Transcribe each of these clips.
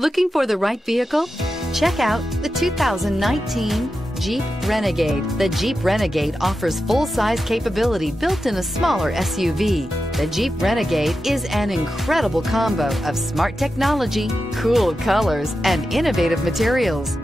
Looking for the right vehicle? Check out the 2019 Jeep Renegade. The Jeep Renegade offers full-size capability built in a smaller SUV. The Jeep Renegade is an incredible combo of smart technology, cool colors, and innovative materials.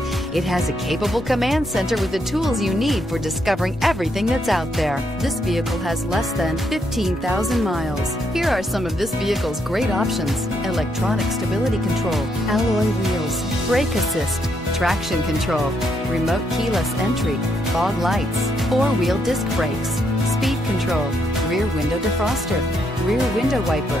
It has a capable command center with the tools you need for discovering everything that's out there. This vehicle has less than 15,000 miles. Here are some of this vehicle's great options. Electronic stability control, alloy wheels, brake assist, traction control, remote keyless entry, fog lights, four-wheel disc brakes, speed control, rear window defroster, rear window wiper.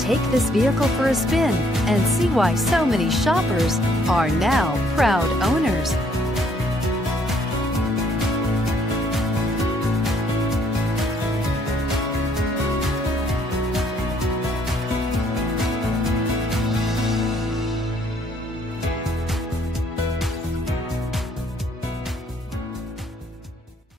Take this vehicle for a spin and see why so many shoppers are now proud owners.